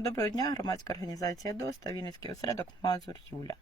Доброго дня, громадська організація ДОСТА, Вінницький осередок Мазур Юля.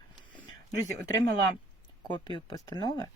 Друзі, отримала копію постанови.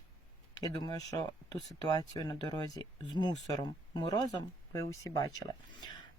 Я думаю, що ту ситуацію на дорозі з мусором, морозом ви усі бачили.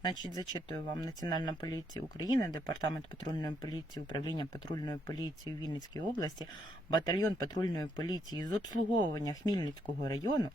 Значить, зачитую вам Національна поліція України, Департамент патрульної поліції, управління патрульної поліції у Вінницькій області, батальйон патрульної поліції з обслуговування Хмільницького району.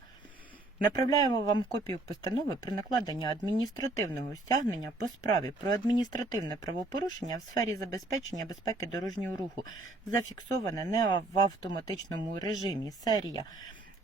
Направляємо вам копію постанови про накладення адміністративного стягнення по справі про адміністративне правопорушення в сфері забезпечення безпеки дорожнього руху, зафіксоване не в автоматичному режимі. Серія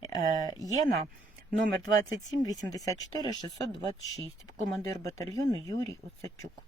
е, ЄНА номер 27 84 626. Командир батальйону Юрій Осачук.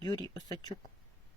Юрій Осачук.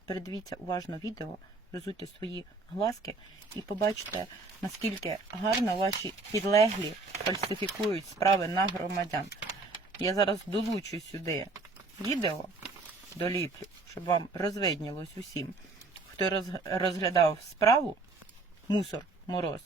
Передивіться уважно відео, розуйте свої глазки і побачите, наскільки гарно ваші підлеглі фальсифікують справи на громадян. Я зараз долучу сюди відео, доліплю, щоб вам розвиднілось усім, хто розглядав справу мусор, мороз.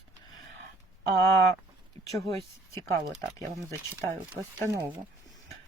А чогось цікаво, так, я вам зачитаю постанову.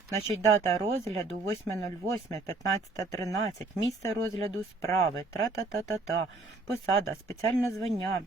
Значить, дата розгляду 8.08.15.13, місце розгляду справи, тра-та-та-та-та, посада, спеціальне звання,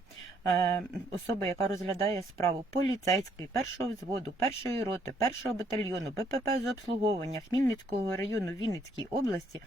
е, особа, яка розглядає справу, поліцейський, першого взводу, першої роти, першого батальйону, БПП з обслуговування Хмільницького району Вінницькій області,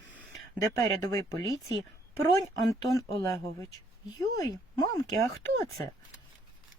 ДП рядової поліції, Пронь Антон Олегович. Йой, мамки, а хто це?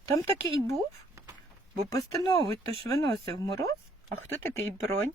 Там такий був? Бо постанову то ж виносив мороз, а хто такий бронь?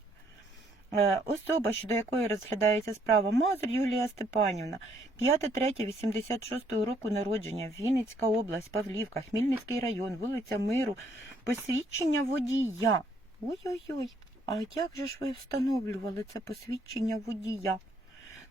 Е, Особа, щодо якої розглядається справа Мазур Юлія Степанівна, 5.3.86 року народження, Вінницька область, Павлівка, Хмільницький район, вулиця Миру, посвідчення водія. Ой-ой-ой, а як же ж ви встановлювали це посвідчення водія?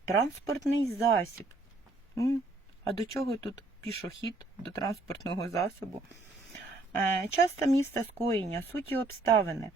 Транспортний засіб. А до чого тут пішохід до транспортного засобу? Е, Час та місце скоєння, суті обставини.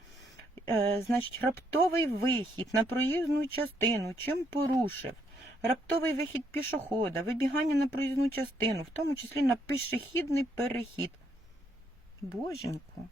Е, Значить, раптовий вихід на проїзну частину, чим порушив. Раптовий вихід пішохода, вибігання на проїзну частину, в тому числі на пішохідний перехід. Боженько.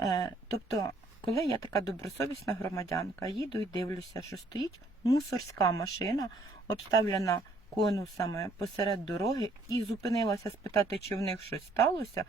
Е, Тобто, коли я така добросовісна громадянка, їду і дивлюся, що стоїть мусорська машина, обставлена конусами посеред дороги, і зупинилася спитати, чи в них щось сталося,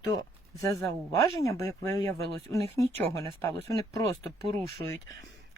то за зауваження, бо як виявилось, у них нічого не сталося, вони просто порушують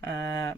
е,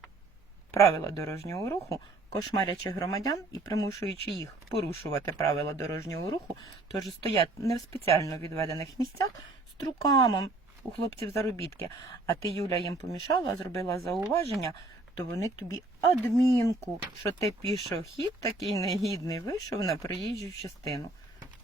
правила дорожнього руху, кошмарячи громадян і примушуючи їх порушувати правила дорожнього руху, тож стоять не в спеціально відведених місцях з трукамом у хлопців заробітки. А ти, Юля, їм помішала, зробила зауваження, то вони тобі адмінку, що ти пішохід такий негідний вийшов на проїжджу частину.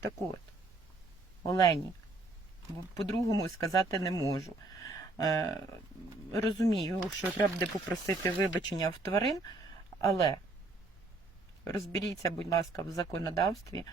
Так от, Олені, по-другому сказати не можу. Е, розумію, що треба буде попросити вибачення в тварин, але розберіться, будь ласка, в законодавстві.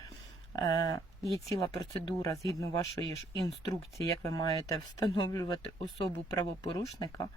Е, є ціла процедура згідно вашої ж інструкції, як ви маєте встановлювати особу правопорушника,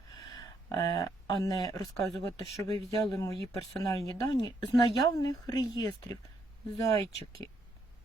е, а не розказувати, що ви взяли мої персональні дані з наявних реєстрів. Зайчики,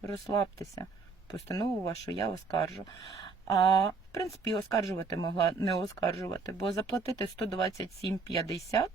розслабтеся. Постанову вашу я оскаржу. А в принципі, оскаржувати могла не оскаржувати, бо заплатити 127,50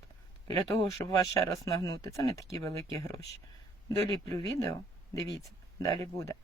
для того, щоб вас ще раз нагнути, це не такі великі гроші. Доліплю відео, дивіться, далі буде.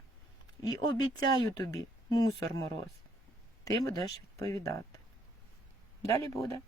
І обіцяю тобі, мусор мороз, ти будеш відповідати. Далі буде.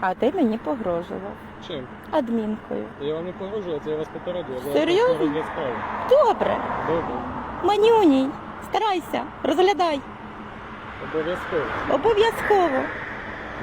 А ти мені погрожував Чим? адмінкою. Я вам не погрожую, це я вас попередив. Серйозно? Добре, Добре. Манюній, старайся, розглядай. Обов'язково. Обов'язково.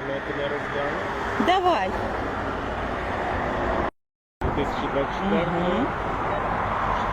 Маєте не розгляну. Давай. 2024 Мгм.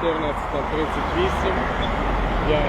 14.38. Я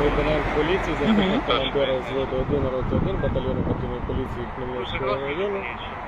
лейтенант поліції, заступник командира взводу 1 роти 1 батальйону патрульної поліції Хмельницького району.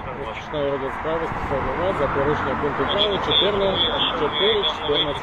Розпочинаю розгляд справи стосовно вас за порушення пункту правил 14.4.14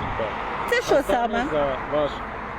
Це що саме? За ваш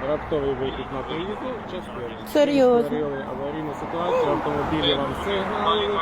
раптовий вихід на проїзну частину. Серйозно? Створили аварійну ситуацію, автомобілі вам сигналили.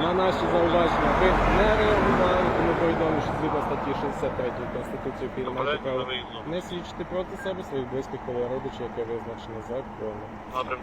На наші зауваження ви не реагували, тому повідомлю, що згідно статті 63 Конституції України маєте право не свідчити проти себе своїх близьких коли родичів, яке визначено законом.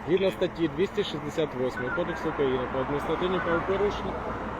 Згідно статті 268 Кодексу України про адміністративні правопорушення,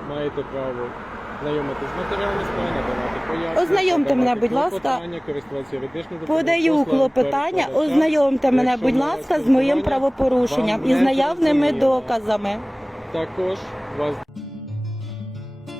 маєте право знайомитись з матеріалами справи, надавати пояснення. Ознайомте мене, будь ласка. користуватися юридичною допомогою, Подаю послугами клопотання, перекладача. ознайомте мене, Якщо будь ласка, з моїм правопорушенням вам і з не наявними доказами. Також вас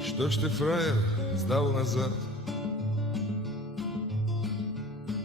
Что ж ты, фраер, сдал назад?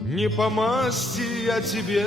Не по масти я тебе,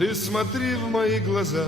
ты смотри в мои глаза.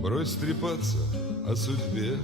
Брось трепаться о судьбе,